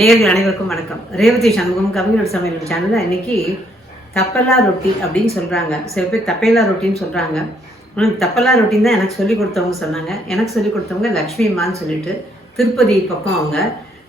நேர்கள் அனைவருக்கும் வணக்கம். ரேவதி சண்முகம் கவிஞர் சமையல் சேனல்ல இன்னைக்கு தப்பலா ரொட்டி அப்படின்னு சொல்கிறாங்க சில பேர் தப்பேலா ரொட்டின்னு சொல்கிறாங்க தப்பல்லா தப்பலா ரொட்டின்னு தான் எனக்கு சொல்லிக் கொடுத்தவங்க சொன்னாங்க. எனக்கு சொல்லி கொடுத்தவங்க லக்ஷ்மி அம்மான்னு சொல்லிட்டு திருப்பதி பக்கம் அவங்க.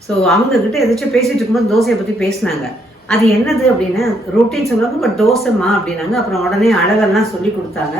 ஸோ அவங்கக்கிட்ட எதாச்சும் பேசிட்டு இருக்கும்போது தோசையை பற்றி பேசினாங்க. அது என்னது அப்படின்னா ரொட்டின்னு சொல்லுவாங்க பட் தோசைமா அப்படின்னாங்க. அப்புறம் உடனே அளவெல்லாம் சொல்லி கொடுத்தாங்க.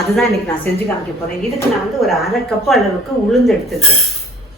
அதுதான் இன்னைக்கு நான் செஞ்சு காமிக்க போகிறேன் இதுக்கு நான் வந்து ஒரு அரை கப் அளவுக்கு உளுந்து எடுத்துருக்கேன்.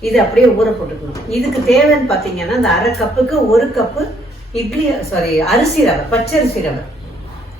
இது அப்படியே ஊற போட்டுக்கணும். இதுக்கு தேவைன்னு பார்த்தீங்கன்னா இந்த அரை கப்புக்கு ஒரு கப்பு இட்லி சாரி அரிசி ரவை பச்சரிசி ரவை.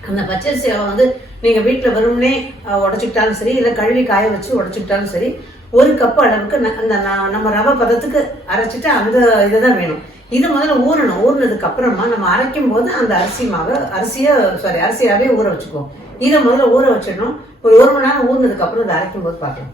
அந்த பச்சரிசி ரவை வந்து நீங்கள் வீட்டில் வெறும்னே உடச்சிக்கிட்டாலும் சரி இல்லை கழுவி காய வச்சு உடச்சிக்கிட்டாலும் சரி ஒரு கப்பு அளவுக்கு ந- அந்த ந- நம்ம ரவை பதத்துக்கு அரைச்சிட்டு அந்த இதை தான் வேணும். இது முதல்ல ஊறணும். ஊறினதுக்கு அப்புறமா நம்ம அரைக்கும் போது அந்த அரிசி மாவை அரிசியை சாரி அரிசியாகவே ஊற வச்சுக்குவோம். இதை முதல்ல ஊற வச்சிடணும். ஒரு ஒரு மணி நேரம் ஊறினதுக்கு அப்புறம் அதை அரைக்கும் போது பார்க்கலாம்.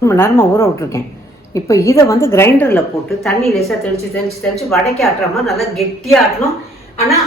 ஒரு மணி நேரமாக ஊற விட்டுருக்கேன். இப்போ இதை வந்து கிரைண்டரில் போட்டு தண்ணி லேசாக தெளிச்சு தெளிச்சு தெளிச்சு வடைக்கு ஆட்டுற மாதிரி நல்லா கெட்டியாக ஆட்டணும். ஆனால்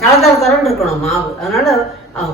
தள தள தரன்னு இருக்கணும் மாவு. அதனால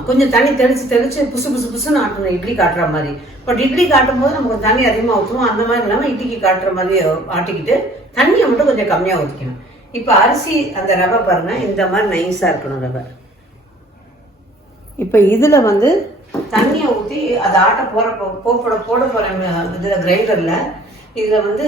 கொஞ்சம் தண்ணி தெளிச்சு தெளிச்சு புசு புசு புசுன்னு ஆட்டணும் இட்லி காட்டுற மாதிரி. பட் இட்லி காட்டும் போது நமக்கு தண்ணி அதிகமாக ஊற்றணும் அந்த மாதிரி இல்லாமல் இட்லிக்கு காட்டுற மாதிரி ஆட்டிக்கிட்டு தண்ணியை மட்டும் கொஞ்சம் கம்மியாக ஊற்றிக்கணும் இப்போ அரிசி அந்த ரவை பாருங்கள் இந்த மாதிரி நைஸாக இருக்கணும் ரவை. இப்போ இதில் வந்து தண்ணியை ஊற்றி அதை ஆட்ட போகிற போட போட போகிற இதில் கிரைண்டரில் இதில் வந்து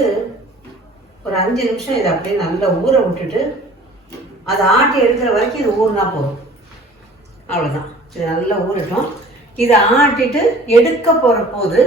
ஒரு அஞ்சு நிமிஷம் இதை அப்படியே நல்லா ஊற விட்டுட்டு அதை ஆட்டி எடுக்கிற வரைக்கும் இது ஊறினா போதும். அவ்வளோதான் இது நல்லா ஊறட்டும். இதை ஆட்டிட்டு எடுக்க போகிற போது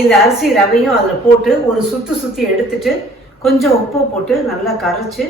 இந்த அரிசி ரவையும் அதில் போட்டு ஒரு சுற்றி சுற்றி எடுத்துட்டு கொஞ்சம் உப்பு போட்டு நல்லா கரைச்சி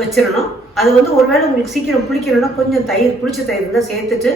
வச்சிடணும். அது வந்து ஒருவேளை உங்களுக்கு சீக்கிரம் புளிக்கணும்னா கொஞ்சம் தயிர் புளிச்ச தயிர் இருந்தால் சேர்த்துட்டு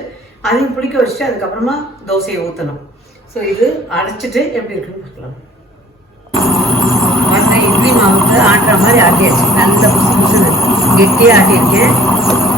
அதையும் புளிக்க வச்சுட்டு அதுக்கப்புறமா தோசையை ஊற்றணும் ஸோ இது அரைச்சிட்டு எப்படி இருக்குன்னு பார்க்கலாம். உடனே இட்லி மாவுக்கு ஆட்டுற மாதிரி ஆட்டியாச்சு. நல்ல புசு புசுன்னு. கெட்டியாக ஆட்டியிருக்கேன்.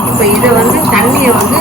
இப்போ இதை வந்து தண்ணியை வந்து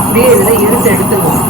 அப்படியே இதில் இழுத்து எடுத்துருவோம்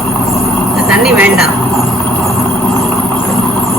தண்ணி வேண்டாம்.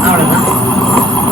அவ்வளோதான்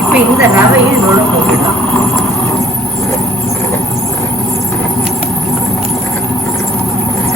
இப்போ இந்த ரவையும் இதோட போட்டுடலாம்.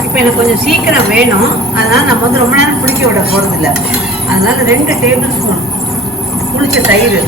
இப்போ எனக்கு கொஞ்சம் சீக்கிரம் வேணும். அதனால் நம்ம வந்து ரொம்ப நேரம் புளிக்க விட போகிறதில்ல அதனால் ரெண்டு டேபிள் ஸ்பூன் புளிச்ச தயிர்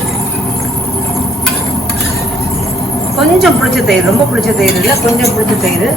கொஞ்சம் புளிச்ச தயிர் ரொம்ப புளிச்ச தயிர் இல்லை கொஞ்சம் புளிச்ச தயிர்.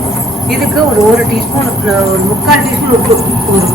இதுக்கு ஒரு ஒரு டீஸ்பூன் ஒரு முக்கால் டீஸ்பூன் உப்பு. ஒரு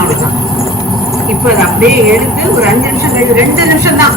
அவ்வளோதான் இப்போ அதை அப்படியே எடுத்து ஒரு அஞ்சு நிமிஷம் கழிச்சு ரெண்டு நிமிஷம் தான்.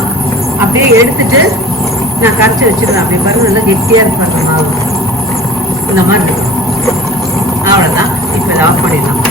அப்படியே எடுத்துட்டு நான் கரைச்சி வச்சுருந்தேன் அப்படி பாருங்க நல்லா கெட்டியாக இருப்பாங்க மாவு இந்த மாதிரி. இருக்கும். அவ்வளோதான் இப்போ இதை ஆஃப் பண்ணிடலாம்.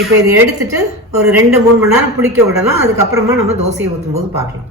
இப்போ இதை எடுத்துட்டு ஒரு ரெண்டு மூணு மணி நேரம் புளிக்க விடலாம். அதுக்கப்புறமா நம்ம தோசையை ஊற்றும் போது பார்க்கலாம்.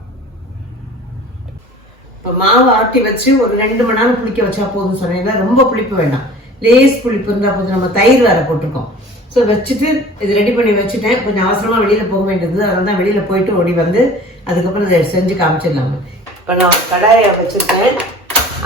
இப்போ மாவு ஆட்டி வச்சு ஒரு ரெண்டு மணி நேரம் புளிக்க வச்சா போதும் சொன்னீங்கன்னா ரொம்ப புளிப்பு வேண்டாம். லேஸ் புளிப்பு இருந்தால் போதும். நம்ம தயிர் வேற போட்டிருக்கோம். ஸோ வச்சுட்டு இது ரெடி பண்ணி வச்சுட்டேன். கொஞ்சம் அவசரமாக வெளியில் போக வேண்டியது. அதனால தான் வெளியில் போயிட்டு ஓடி வந்து அதுக்கப்புறம் இதை செஞ்சு காமிச்சிடலாம். இப்போ நான் கடாயை வச்சுருக்கேன்.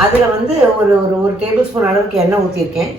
அதில் வந்து ஒரு ஒரு ஒரு டேபிள் ஸ்பூன் அளவுக்கு எண்ணெய் ஊற்றிருக்கேன்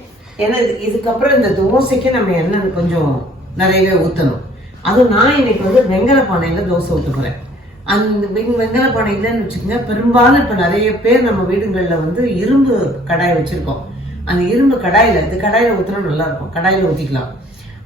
ஏன்னா இது இதுக்கப்புறம் இந்த தோசைக்கு நம்ம எண்ணெய் கொஞ்சம் நிறையவே ஊற்றணும் அதுவும் நான் இன்னைக்கு வந்து வெங்கல பானையில் தோசை ஊற்ற போகிறேன் அந்த வெங் வெங்கல பானை இல்லைன்னு வச்சுக்கோங்க பெரும்பாலும் இப்போ நிறைய பேர் நம்ம வீடுகளில் வந்து இரும்பு கடாய் வச்சுருக்கோம். அந்த இரும்பு கடாயில் இந்த கடாயில் ஊற்றினா நல்லா இருக்கும் கடாயில் ஊற்றிக்கலாம்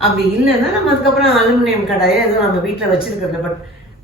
அப்படி இல்லைன்னா நம்ம அதுக்கப்புறம் அலுமினியம் கடாயை எதுவும் நம்ம வீட்டில் வச்சுருக்கிறது பட்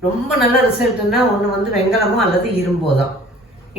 ரொம்ப நல்ல ரிசல்ட்னா ஒன்று வந்து வெங்கலமோ அல்லது இரும்போ தான்.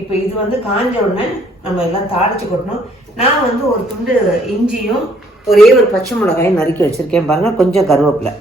இப்போ இது வந்து காஞ்ச உடனே நம்ம எல்லாம் தாளிச்சு கொட்டணும். நான் வந்து ஒரு துண்டு இஞ்சியும் ஒரே ஒரு பச்சை மிளகாயும் நறுக்கி வச்சுருக்கேன் பாருங்கள் கொஞ்சம் கருவேப்பிலை.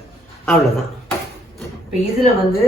அவ்வளோதான் இப்போ இதில் வந்து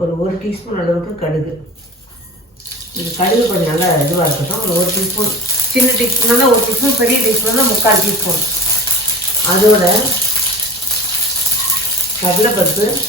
ஒரு ஒரு டீஸ்பூன் அளவுக்கு கடுகு. இது கடுகு கொஞ்சம் நல்லா இதுவாக இருக்கட்டும். ஒரு ஒரு டீஸ்பூன் சின்ன டீஸ்பூன்னா ஒரு டீஸ்பூன் பெரிய டீஸ்பூன்னா முக்கால் டீஸ்பூன் அதோட கடலைப்பருப்பு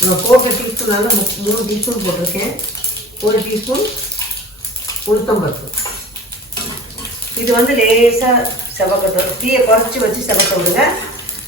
நான் போட்ட டீஸ்பூனால் மு- மூணு டீஸ்பூன் போட்டிருக்கேன். ஒரு டீஸ்பூன் உளுத்தம்பருப்பு. இது வந்து லேசாக செவக்கட்டும். தீயை குறைச்சி வச்சு செவக்க விடுங்க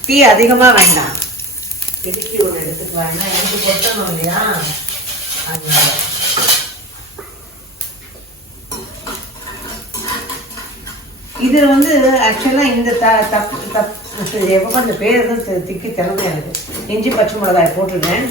தீ அதிகமாக வேண்டாம். பிடிக்கி ஒன்று எடுத்துக்கலாம் ஏன்னா எனக்கு கொட்டணும் இல்லையா? அதனால. இது வந்து ஆக்சுவலாக இந்த த தப் தப் எப்போ அந்த பேர் தான் திக்கி திறமையாக இருக்குது இஞ்சி பச்சை மிளகாய் போட்டுருக்கேன்.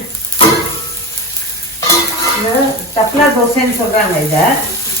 இந்த தப்லா தோசைன்னு சொல்கிறாங்க இதை.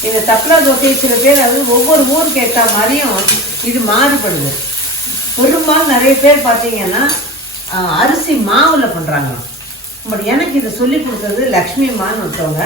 இந்த தப்லா தோசை சில பேர் அது ஒவ்வொரு ஊருக்கு ஏற்ற மாதிரியும் இது மாறுபடுது. பெரும்பாலும் நிறைய பேர் பார்த்தீங்கன்னா அரிசி மாவில் பண்ணுறாங்க பட் எனக்கு இதை சொல்லி கொடுத்தது லக்ஷ்மி அம்மான்னு ஒருத்தவங்க.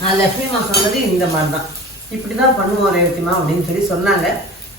நான் லக்ஷ்மிமா சொன்னது இந்த மாதிரி தான் இப்படி தான் பண்ணுவோம் ரேவதிமா அப்படின்னு சொல்லி சொன்னாங்க.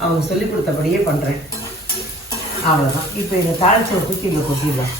அவங்க சொல்லி கொடுத்தபடியே பண்ணுறேன் அவ்வளோதான் இப்போ இதை தாளிச்ச தூக்கி இதில் கொட்டிடலாம்.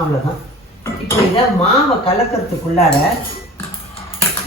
அவ்வளோதான் இப்போ இதை மாவை கலக்கிறதுக்குள்ளார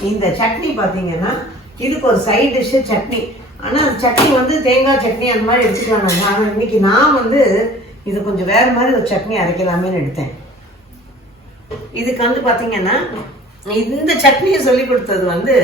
இந்த சட்னி பார்த்தீங்கன்னா இதுக்கு ஒரு சைட் டிஷ்ஷு சட்னி. ஆனால் சட்னி வந்து தேங்காய் சட்னி அந்த மாதிரி எடுத்துக்கலாம் நம்ம. ஆனால் இன்னைக்கு நான் வந்து இது கொஞ்சம் வேற மாதிரி ஒரு சட்னி அரைக்கலாமேன்னு எடுத்தேன். இதுக்கு வந்து பார்த்தீங்கன்னா இந்த சட்னியை சொல்லி கொடுத்தது வந்து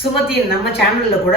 சுமத்தியின் நம்ம சேனல்ல கூட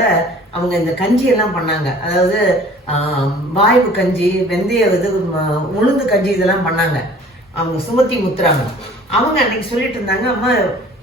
அவங்க இந்த கஞ்சி எல்லாம் பண்ணாங்க. அதாவது ஆஹ், வாய்வு கஞ்சி வெந்தய இது உளுந்து கஞ்சி இதெல்லாம் பண்ணாங்க. அவங்க சுமத்தி முத்துறாங்க அவங்க அன்னைக்கு சொல்லிட்டு இருந்தாங்க அம்மா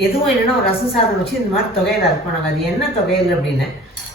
எதுவும் என்னன்னா ஒரு ரசம் சாதம் வச்சு இந்த மாதிரி தொகையில அரைப்பாங்க அது என்ன தொகையில் அப்படின்னு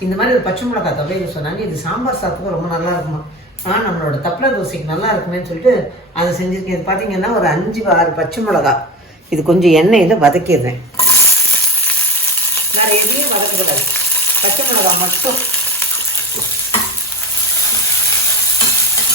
இந்த மாதிரி ஒரு பச்சை மிளகாய் தொகையில் சொன்னாங்க. இது சாம்பார் சாதத்துக்கு ரொம்ப நல்லா இருக்குமா? ஆ நம்மளோட தப்பல தோசைக்கு நல்லா இருக்குமேன்னு சொல்லிட்டு அதை செஞ்சிருக்கேன். இது பார்த்தீங்கன்னா ஒரு அஞ்சு ஆறு பச்சை மிளகாய். இது கொஞ்சம் எண்ணெயில் வதக்கிடுறேன். வேற எதையும் வதக்கக்கூடாது. பச்சை மிளகாய் மட்டும்.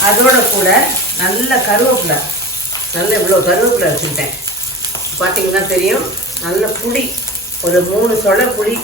அதோட கூட நல்ல கருவேப்பிலை. நல்ல இவ்வளோ கருவேப்பிலை வச்சுக்கிட்டேன் பார்த்தீங்கன்னா தெரியும். நல்ல புளி. ஒரு மூணு சொலை புளி.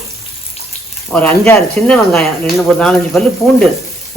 ஒரு அஞ்சாறு சின்ன வெங்காயம் ரெண்டு ஒரு நாலஞ்சு பல்லு பூண்டு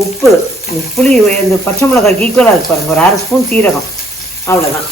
உப்பு. புளி இந்த பச்சை மிளகாய்க்கு ஈக்குவலாக இருக்கு பாருங்க. ஒரு அரை ஸ்பூன் சீரகம். அவ்வளோதான்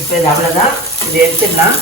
இப்போ இது அவ்வளோதான் இதை எடுத்துடலாம்.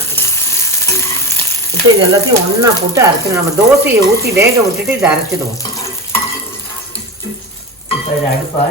இப்போ இது எல்லாத்தையும் ஒன்றா போட்டு அரைச்சிடும் நம்ம தோசையை ஊற்றி வேக விட்டுட்டு இதை அரைச்சிடுவோம். இப்போ இதை அடுப்பா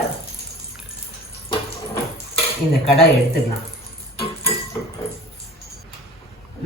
இந்த கடாய் எடுத்துக்கலாம்.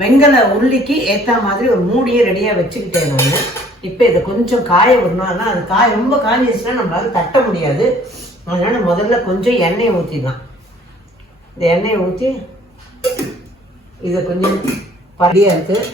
வெங்கல உள்ளிக்கு ஏற்ற மாதிரி ஒரு மூடியை ரெடியாக வச்சுக்கிட்டேன் நான். இப்போ இதை கொஞ்சம் காய விடணும். ஆனால் அது காய ரொம்ப காஞ்சிச்சுன்னா நம்மளால தட்ட முடியாது. அதனால முதல்ல கொஞ்சம் எண்ணெயை ஊற்றிக்கலாம் இந்த எண்ணெயை ஊற்றி இதை கொஞ்சம் படியாக இருக்குது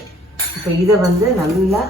இப்போ இதை வந்து நல்லா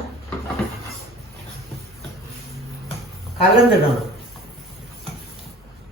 கலந்துடணும்.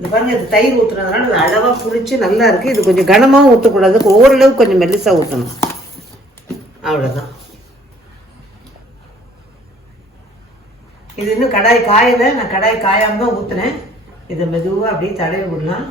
இந்த பாருங்கள் இது தயிர் ஊற்றுறதுனால அது அளவாக புளிச்சு நல்லா இருக்குது இது கொஞ்சம் கனமாகவும் ஊற்றக்கூடாது ஓரளவு கொஞ்சம் மெல்லிசாக ஊற்றணும் அவ்வளோதான் இது இன்னும் கடாய் காயலை நான் கடாய் காயாமல் தான் ஊற்றுனேன் இதை மெதுவாக அப்படியே தடவி விடலாம்.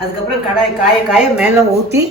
அதுக்கப்புறம் கடாய் காய காய மேலே ஊற்றி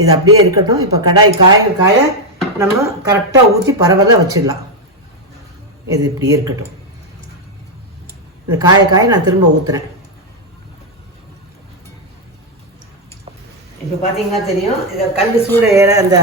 இது அப்படியே இருக்கட்டும். இப்போ கடாய் காய காய நம்ம கரெக்டாக ஊற்றி பரவலாக வச்சிடலாம். இது இப்படி இருக்கட்டும். இந்த காய காய நான் திரும்ப ஊற்றுறேன் இப்போ பார்த்தீங்கன்னா தெரியும் இதை கல் சூடு ஏற அந்த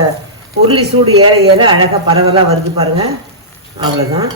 உருளி சூடு ஏற ஏற அழகாக பரவலாக வருது பாருங்கள் அவ்வளோதான்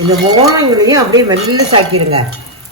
இந்த ஓனங்களையும் அப்படியே மெல்ல சாக்கிடுங்க.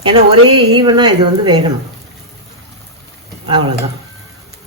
ஏன்னா ஒரே ஈவனாக இது வந்து வேகணும். அவ்வளோதான்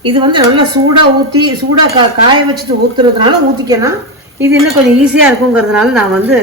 இது வந்து நல்லா சூடாக ஊற்றி சூடாக கா காய வச்சுட்டு ஊற்றுறதுனால ஊற்றிக்கலாம் இது இன்னும் கொஞ்சம் ஈஸியாக இருக்குங்கிறதுனால நான் வந்து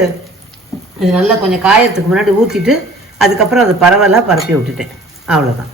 இது நல்லா கொஞ்சம் காயத்துக்கு முன்னாடி ஊற்றிட்டு அதுக்கப்புறம் அதை பரவலாக பரப்பி விட்டுட்டேன். அவ்வளோதான்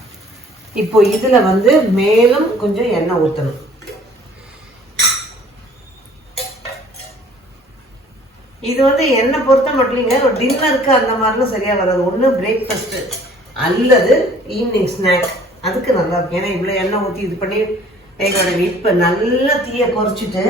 இப்போ இதில் வந்து மேலும் கொஞ்சம் எண்ணெய் ஊற்றணும் இது வந்து என்னை பொறுத்த மட்டும் இல்லைங்க ஒரு டின்னருக்கு அந்த மாதிரிலாம் சரியாக வராது. ஒன்று பிரேக்ஃபாஸ்ட்டு அல்லது ஈவினிங் ஸ்நாக் அதுக்கு நல்லா இருக்கும். ஏன்னா இவ்வளோ எண்ணெய் ஊற்றி இது பண்ணி வேக விடுங்க இப்போ நல்லா தீயை குறைச்சிட்டு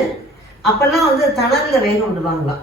அப்போல்லாம் வந்து தணலில் வேக விடுவாங்களாம்.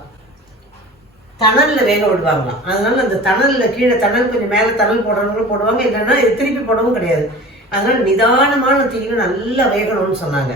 தணல்ல வேக விடுவாங்களாம். அதனால அந்த தணல்ல கீழே தணல் கொஞ்சம் மேலே தணல் போடுறவங்களும் போடுவாங்க. இல்லைன்னா இது திருப்பி போடவும் கிடையாது. அதனால நிதானமான தீயில நல்லா வேகணும்னு சொன்னாங்க.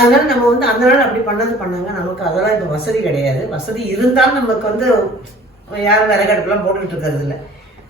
அதனால நம்ம வந்து அந்த நாள் அப்படி பண்ணது பண்ணாங்க. நமக்கு அதெல்லாம் இப்போ வசதி கிடையாது. வசதி இருந்தாலும் நமக்கு வந்து யாரும் விறகடுப்புலாம் போட்டுக்கிட்டு இருக்கிறது இல்லை.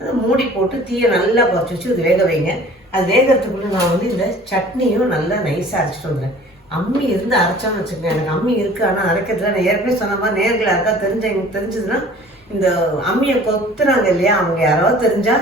அதை மூடி போட்டு தீயை நல்லா குறைச்சி வச்சு இது வேக வைங்க. அது வேகிறதுக்குள்ளே நான் வந்து இந்த சட்னியும் நல்லா நைஸாக அரைச்சிட்டு வந்துடுறேன். அம்மி இருந்து அரைச்சோம்னு வச்சுக்கோங்க. எனக்கு அம்மி இருக்கு ஆனால் அரைக்கிறதுல நான் ஏற்கனவே சொன்ன மாதிரி நேரில் யாருக்கா தெரிஞ்ச தெரிஞ்சதுன்னா இந்த அம்மியை கொத்துறாங்க இல்லையா? அவங்க யாராவது தெரிஞ்சா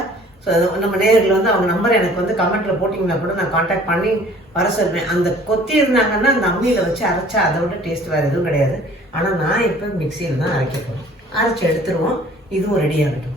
ஸோ நம்ம நேரில் வந்து அவங்க நம்பர் எனக்கு வந்து கமெண்ட்ல போட்டிங்கன்னா கூட நான் காண்டாக்ட் பண்ணி வர சொல்வேன். அந்த கொத்தி இருந்தாங்கன்னா அந்த அம்மியில் வச்சு அரைச்சா அதை விட டேஸ்ட் வேறு எதுவும் கிடையாது. ஆனால் நான் இப்போ மிக்சியில் தான் அரைக்க போகிறேன் அரைச்சி எடுத்துருவோம். இதுவும் ரெடி ஆகட்டும்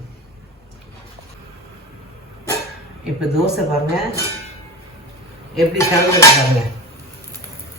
இப்போ தோசை பாருங்க. எப்படி கலந்து பாருங்க.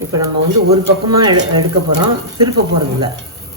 இப்போ நம்ம வந்து ஒரு பக்கமாக எடு எடுக்க போகிறோம் திருப்ப போகிறதில்ல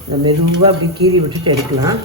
இந்த மெதுவாக அப்படி கீறி விட்டுட்டு எடுக்கலாம்.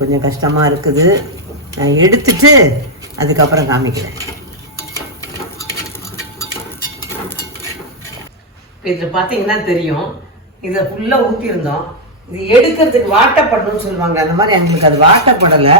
கொஞ்சம் கஷ்டமாக இருக்குது. நான் எடுத்துட்டு அதுக்கப்புறம் காமிக்கிறேன். இதில் பார்த்தீங்கன்னா தெரியும். இதை ஃபுல்லாக ஊற்றிருந்தோம் இது எடுக்கிறதுக்கு வாட்டப்படணும்னு சொல்லுவாங்க. அந்த மாதிரி எங்களுக்கு அது வாட்டப்படலை.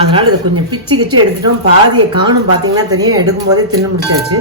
அதனால இதை கொஞ்சம் பிச்சு கிச்சு எடுத்துட்டோம். பாதியை காணும் பார்த்தீங்கன்னா தெரியும். எடுக்கும் போதே தின்னு முடிச்சாச்சு.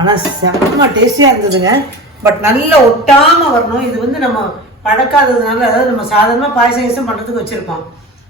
ஆனால் செம்ம டேஸ்டியாக இருந்ததுங்க. பட் நல்லா ஒட்டாமல் வரணும். இது வந்து நம்ம பழக்காததுனால அதாவது நம்ம சாதாரணமாக பாயசம் கீசம் பண்ணுறதுக்கு வச்சுருக்கோம்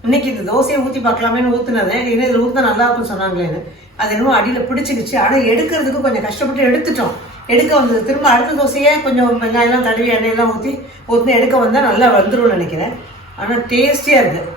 இன்னைக்கு இந்த தோசையை ஊற்றி பார்க்கலாமேன்னு ஊற்றுனதேன் ஏன்னா இதில் ஊற்றினா நல்லா இருக்கும்னு சொன்னாங்களேன்னு அது என்னமோ அடியில் பிடிச்சிக்கிச்சு. ஆனால் எடுக்கிறதுக்கு கொஞ்சம் கஷ்டப்பட்டு எடுத்துட்டோம். எடுக்க வந்தது. திரும்ப அடுத்த தோசையே கொஞ்சம் வெங்காயம்லாம் தடவி எண்ணெயெல்லாம் ஊற்றி ஊற்றி எடுக்க வந்தால் நல்லா வந்துடும் நினைக்கிறேன். ஆனால் டேஸ்டியாக இருக்குது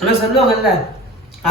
ஆனால் சொல்லுவாங்கல்ல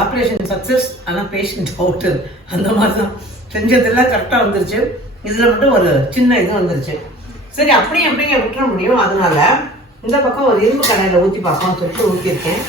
ஆப்ரேஷன் சக்ஸஸ் ஆனால் பேஷண்ட் அவுட்டு அந்த மாதிரி தான் செஞ்சதெல்லாம் கரெக்டாக வந்துருச்சு. இதில் மட்டும் ஒரு சின்ன இது வந்துருச்சு. சரி அப்படியே எப்படிங்க விட்டுற முடியும். அதனால இந்த பக்கம் ஒரு இரும்பு கடையில் ஊற்றி பார்ப்போம் சொல்லிட்டு ஊற்றிருக்கேன்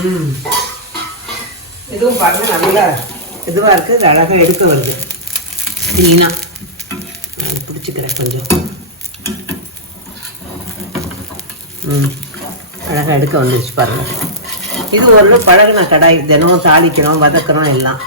ம். இதுவும் பாருங்கள் நல்லா இதுவாக இருக்குது இது அழகாக எடுக்க வருது. க்ளீனாக பிடிச்சிக்கிறேன் கொஞ்சம். ம். அழகாக எடுக்க வந்துருச்சு பாருங்கள் இது ஒரு பழகின கடாய். தினமும் தாளிக்கிறோம் வதக்கிறோம் எல்லாம்.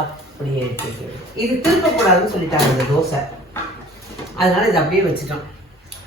அப்படியே எடுத்து இது திருப்பக்கூடாதுன்னு சொல்லிட்டாங்க இந்த தோசை. அதனால இதை அப்படியே வச்சுட்டோம்.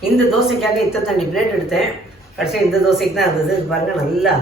இந்த தோசைக்காக இத்தனை தண்ணி பிளேட் எடுத்தேன். கடைசியாக இந்த தோசைக்கு தான் இருந்தது. இது பாருங்க நல்லா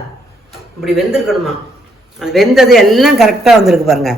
இப்படி வெந்திருக்கணுமா? அது வெந்தது எல்லாம் கரெக்டாக வந்திருக்கு பாருங்க.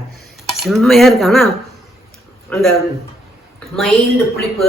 செம்மையாக இருக்கு. ஆனால் அந்த மைல்டு புளிப்பு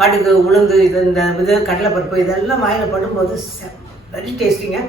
கடுகு உளுந்து இது இந்த இது கடலைப்பருப்பு இதெல்லாம் வாயில் படும்போது வெரி டேஸ்டிங்க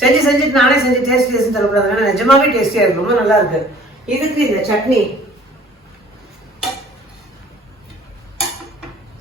செஞ்சு செஞ்சுட்டு நானே செஞ்சு டேஸ்ட் டேஸ்ட்னு தரக்கூடாது ஆனால் நிஜமாவே டேஸ்டியாக இருக்கு. ரொம்ப நல்லா இருக்குது இதுக்கு இந்த சட்னி.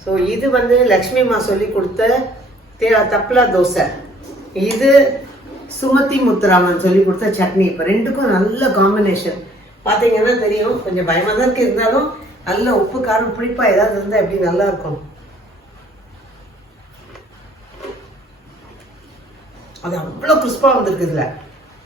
ஸோ இது வந்து லக்ஷ்மி அம்மா சொல்லி கொடுத்த தே தப்லா தோசை. இது சுமதி முத்துராமன் சொல்லி கொடுத்த சட்னி. இப்போ ரெண்டுக்கும் நல்ல காம்பினேஷன் பார்த்தீங்கன்னா தெரியும் கொஞ்சம் பயமாக தான் இருக்கு. இருந்தாலும் நல்ல உப்பு காரம் புளிப்பாக ஏதாவது இருந்தால் எப்படி நல்லா இருக்கும். அது அவ்வளோ கிறிஸ்பாக வந்திருக்கு இதில்.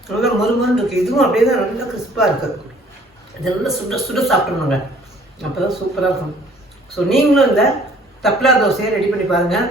நல்லா மொறுமொறுன்னு இருக்குது இதுவும் அப்படியே தான் நல்லா கிறிஸ்பாக இருக்குது இது நல்லா சுட சுட சாப்பிடணுங்க. அப்போ தான் சூப்பராக இருக்கும். ஸோ நீங்களும் இந்த தப்லா தோசையை ரெடி பண்ணி பாருங்கள்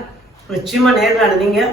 நிச்சயமாக நேரில் நீங்கள்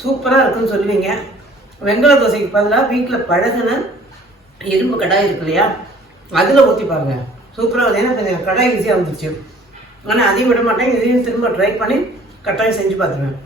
சூப்பராக இருக்குன்னு சொல்லுவீங்க. வெங்கல தோசைக்கு பதிலாக வீட்டில் பழகின இரும்பு கடாய் இருக்கு இல்லையா? அதில் ஊற்றி பாருங்க. சூப்பராக வந்து ஏன்னா கொஞ்சம் கடாய் ஈஸியாக வந்துருச்சு. ஆனால் அதையும் விட மாட்டேன். இதையும் திரும்ப ட்ரை பண்ணி கட்டாயம் செஞ்சு பார்த்துருவேன்.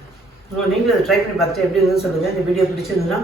நீங்களும் அதை ட்ரை பண்ணி பார்த்துட்டு எப்படி இருந்ததுன்னு சொல்லுங்கள் இந்த வீடியோ பிடிச்சிருந்ததுன்னா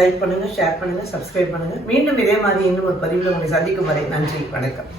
லைக் பண்ணுங்கள் ஷேர் பண்ணுங்கள் சப்ஸ்கிரைப் பண்ணுங்கள் மீண்டும் இதே மாதிரி இன்னும் ஒரு பதிவில் உங்களை சந்திக்கும் வரை நன்றி வணக்கம்.